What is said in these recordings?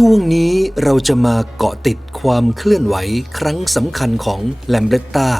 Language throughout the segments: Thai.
ช่วงนี้เราจะมาเกาะติดความเคลื่อนไหวครั้งสำคัญของแลมเบรตตา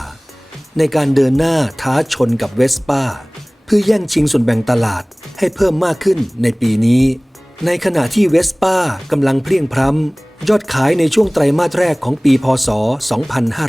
ในการเดินหน้าท้าชนกับเวสป้าเพื่อแย่งชิงส่วนแบ่งตลาดให้เพิ่มมากขึ้นในปีนี้ ในขณะที่เวสป้ากำลังเพลียงพร้ำยอดขายในช่วงไตรมาสแรกของปีพศ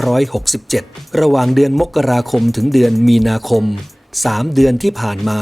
2567 ระหว่างเดือนมกราคมถึงเดือนมีนาคม 3 เดือนที่ผ่านมา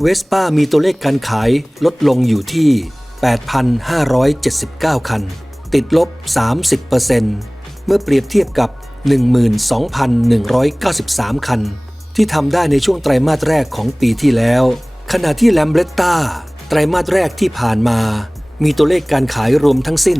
เวสป้ามีตัวเลขการขายลดลงอยู่ที่ 8,579 คัน ติดลบ 30%เมื่อเปรียบเทียบกับ 12,193 คัน ที่ทำได้ในช่วงไตรมาสแรกของปีที่แล้ว ขณะที่แลมเบรตตาไตรมาสแรกที่ผ่านมา มีตัวเลขการขายรวมทั้งสิ้น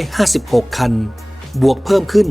3,256 คัน บวกเพิ่มขึ้น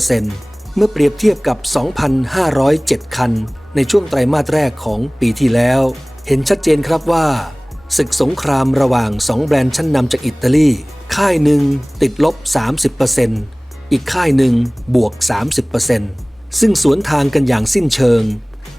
30%เมื่อเปรียบเทียบกับ 2,507 คัน ในช่วงไตรมาสแรกของปีที่แล้ว เห็นชัดเจนครับว่า ศึกสงครามระหว่าง 2 แบรนด์ชั้นนำจากอิตาลี ค่ายหนึ่งติดลบ 30%อีกค่ายหนึ่งบวก 30%ซึ่งสวนทางกันอย่างสิ้นเชิง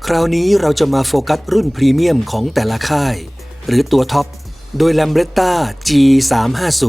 คราวนี้เราจะมาโฟกัสรุ่นพรีเมียมของแต่ละค่าย หรือตัวท็อป โดย Lambretta G350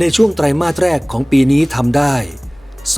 ในช่วงไตรมาสแรกของปีนี้ทำได้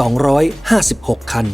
256 คัน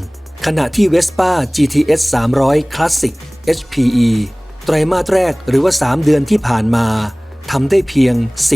ขณะที่ Vespa GTS 300 Classic HPE ไตรมาสแรกหรือว่า 3 เดือนที่ผ่านมาทำได้เพียง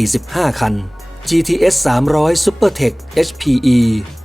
45 คัน GTS 300 SuperTech HPE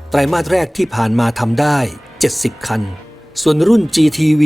ไตรมาสแรกที่ผ่านมาทำได้ 70 คัน ส่วนรุ่น GTV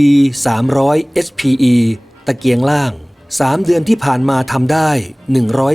300 HPE ตะเกียงล่าง 3 เดือนที่ผ่านมาทำได้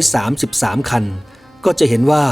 133 คัน ก็จะเห็นว่า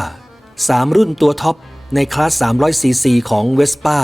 3 รุ่นตัวท็อปในคลาส 300cc ของ Vespa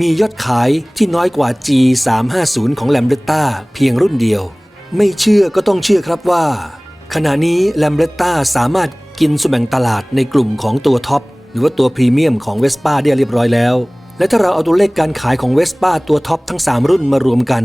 มียอดขายที่น้อยกว่า G350 ของ Lambretta เพียงรุ่นเดียว ไม่เชื่อก็ต้องเชื่อครับว่า ขณะนี้ Lambretta สามารถกินส่วนแบ่งตลาดในกลุ่มของตัวท็อปหรือว่าตัวพรีเมียมของ Vespa ได้เรียบร้อยแล้ว และถ้าเราเอาตัวเลขการขายของ Vespa ตัวท็อปทั้ง 3 รุ่นมารวมกัน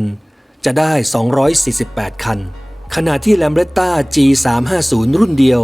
จะได้ 248 คัน ขณะที่ Lambretta G350 รุ่นเดียว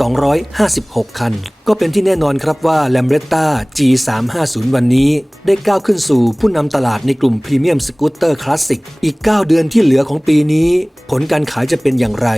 256 คัน ก็เป็นที่แน่นอนครับว่า Lambretta G350 วันนี้ ได้ก้าวขึ้นสู่ผู้นำตลาดในกลุ่มพรีเมียมสกูตเตอร์คลาสสิกอีก 9 เดือนที่เหลือของปีนี้ ผลการขายจะเป็นอย่างไร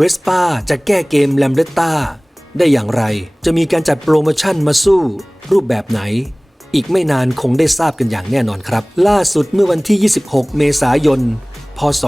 Vespa จะแก้เกม Lambretta ได้อย่างไร จะมีการจัดโปรโมชั่นมาสู้ รูปแบบไหน อีกไม่นานคงได้ทราบกันอย่างแน่นอนครับ ล่าสุดเมื่อวันที่ 26 เมษายน พศ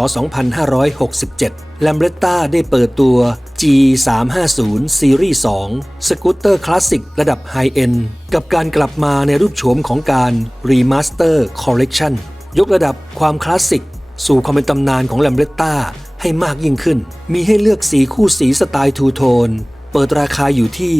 2567 l a m b r e t t a ได้เปิดตัว G350 Series 2 สกูตเตอร์คลาสสิกระดับไฮเอ็นกับการกลับมาในรูปโฉมของการ Remaster Collection ยกระดับความคลาสสิก สู่ความเป็นตำนานของ l a m b r e t t a ให้มากยิ่งขึ้น มีให้เลือกสีคู่สีสไตล์ทูโทน เปิดราคาอยู่ที่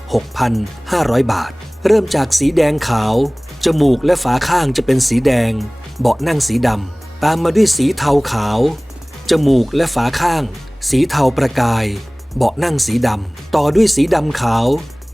216,500 บาท เริ่มจากสีแดงขาว จมูกและฝาข้างจะเป็นสีแดง เบาะนั่งสีดำตามมาด้วยสีเทาขาว จมูกและฝาข้าง สีเทาประกาย เบาะนั่งสีดำต่อด้วยสีดำขาว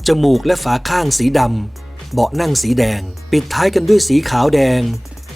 จมูกและฝาข้างสีดำเบาะนั่งสีแดง ปิดท้ายกันด้วยสีขาวแดง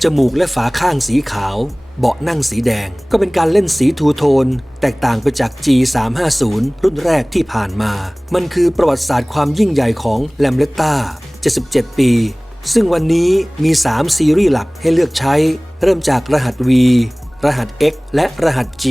จมูกและฝาข้างสีขาว เบาะนั่งสีแดง ก็เป็นการเล่นสีทูโทน แตกต่างไปจาก G350 รุ่นแรกที่ผ่านมา มันคือประวัติศาสตร์ความยิ่งใหญ่ของแลมเลตตา77 ปี ซึ่งวันนี้มี 3 ซีรีส์หลักให้เลือกใช้ เริ่มจากรหัส V รหัส X และรหัส G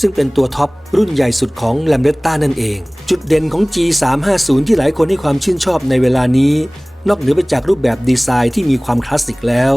ซึ่งเป็นตัวท็อปรุ่นใหญ่สุดของ l a m b r e t t a นั่นเอง จุดเด่นของ G350 ที่หลายคนให้ความชื่นชอบในเวลานี้ นอกเหนือไปจากรูปแบบดีไซน์ที่มีความคลาสสิกแล้ว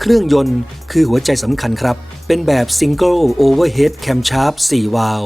เครื่องยนต์คือหัวใจสำคัญครับ เป็นแบบ Single Overhead Camshaft 4 วาล์ว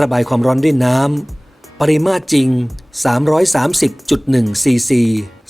ระบายความร้อนด้วยน้ำปริมาตรจริง 330.1 ซีซี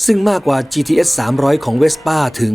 ซึ่งมากกว่า GTS 300 ของ Vespa ถึง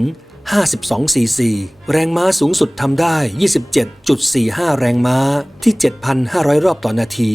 52ซีซีแรงม้าสูงสุดทำได้ 27.45 แรงม้าที่ 7,500 รอบต่อนาที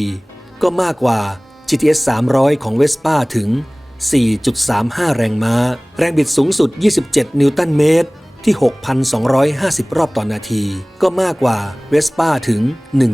ก็มากกว่า GTS 300 ของ Vespa ถึง 4.35 แรงม้า แรงบิดสูงสุด 27 นิวตันเมตรที่ 6,250 รอบต่อนาที ก็มากกว่า Vespa ถึง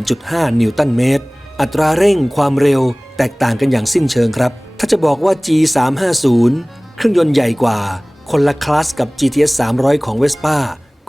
1.5 นิวตันเมตร อัตราเร่งความเร็วแตกต่างกันอย่างสิ้นเชิงครับ ถ้าจะบอกว่า G350 เครื่องยนต์ใหญ่กว่า คนละคลาสกับ GTS 300 ของ Vespa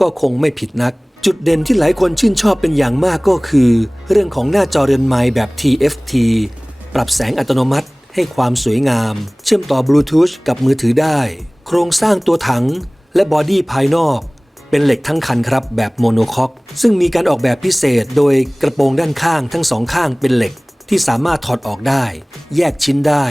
ก็คงไม่ผิดนัก จุดเด่นที่หลายคนชื่นชอบเป็นอย่างมากก็คือ เรื่องของหน้าจอเรือนไม้แบบ TFT ปรับแสงอัตโนมัติให้ความสวยงาม เชื่อมต่อบลูทูธกับมือถือได้ โครงสร้างตัวถังและบอดี้ภายนอก เป็นเหล็กทั้งคันครับแบบโมโนคอก ซึ่งมีการออกแบบพิเศษโดยกระโปรงด้านข้างทั้งสองข้างเป็นเหล็กที่สามารถถอดออกได้ แยกชิ้นได้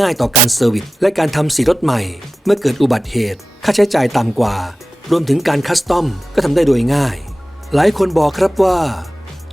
ง่ายต่อการเซอร์วิสและการทำสีรถใหม่ เมื่อเกิดอุบัติเหตุ ค่าใช้จ่ายต่ำกว่า รวมถึงการคัสตอมก็ทำได้โดยง่าย หลายคนบอกครับว่า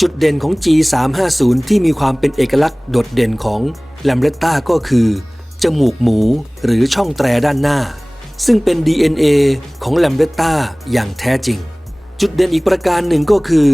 จุดเด่นของ G350 ที่มีความเป็นเอกลักษณ์โดดเด่นของ l a m b r e t t a ก็คือ จมูกหมูหรือช่องแตรด้านหน้า ซึ่งเป็น DNA ของ l a m b r e t t a อย่างแท้จริง จุดเด่นอีกประการหนึ่งก็คือ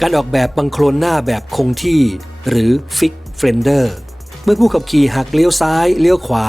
การออกแบบบังโคลนหน้าแบบคงที่ หรือ Fix Fender เเมื่อผู้ขับขี่หักเลี้ยวซ้ายเลี้ยวขวา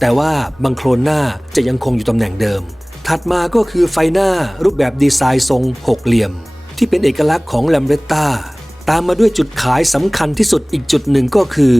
แต่ว่าบังโคลนหน้าจะยังคงอยู่ตำแหน่งเดิม ถัดมาก็คือไฟหน้ารูปแบบดีไซน์ทรงหกเหลี่ยม ที่เป็นเอกลักษณ์ของ l a m b r e t t a ตามมาด้วยจุดขายสำคัญที่สุดอีกจุดหนึ่งก็คือ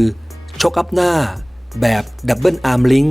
ชกอัพหน้า แบบดับเบิลอาร์มลิง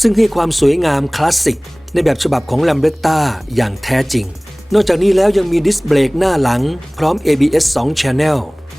ซึ่งให้ความสวยงามคลาสสิก ในแบบฉบับของ l a m b r e t t a อย่างแท้จริง นอกจากนี้แล้วยังมีดิสเบรกหน้าหลัง พร้อม ABS 2 Channel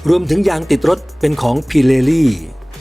รวมถึงยางติดรถเป็นของ Pirelli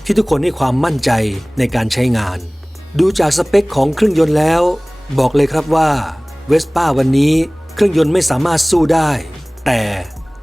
ที่ทุกคนให้ความมั่นใจในการใช้งาน ดูจากสเปคของเครื่องยนต์แล้ว บอกเลยครับว่า Vespa วันนี้เครื่องยนต์ไม่สามารถสู้ได้ แต่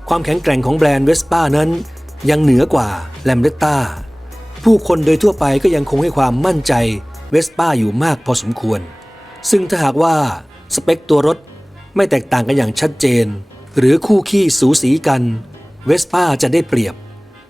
ความแข็งแกร่งของแบรนด์ Vespa นั้น ยังเหนือกว่า l a m b r e t t a ผู้คนโดยทั่วไปก็ยังคงให้ความมั่นใจ Vespa อยู่มากพอสมควร ซึ่งถ้าหากว่าสเปคตัวรถไม่แตกต่างกันอย่างชัดเจน หรือคู่ขี้สูสีกันเวสป้าจะได้เปรียบ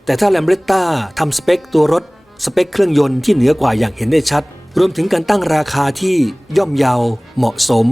แต่ถ้าแลมเบรตตาทำสเปคตัวรถ สเปคเครื่องยนต์ที่เหนือกว่าอย่างเห็นได้ชัด รวมถึงการตั้งราคาที่ย่อมเยาเหมาะสม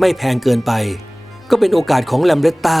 ไม่แพงเกินไป ก็เป็นโอกาสของแลมเบรตตา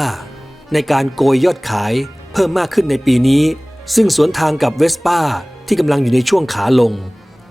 ในการโกยยอดขายเพิ่มมากขึ้นในปีนี้ ซึ่งสวนทางกับเวสป้าที่กำลังอยู่ในช่วงขาลง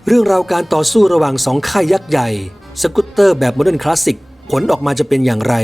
เรื่องราวการต่อสู้ระหว่างสองค่ายยักษ์ใหญ่ สกูตเตอร์แบบโมเดิร์นคลาสสิกผลออกมาจะเป็นอย่างไร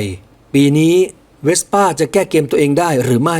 ปีนี้เวสป้าจะแก้เกมตัวเองได้หรือไม่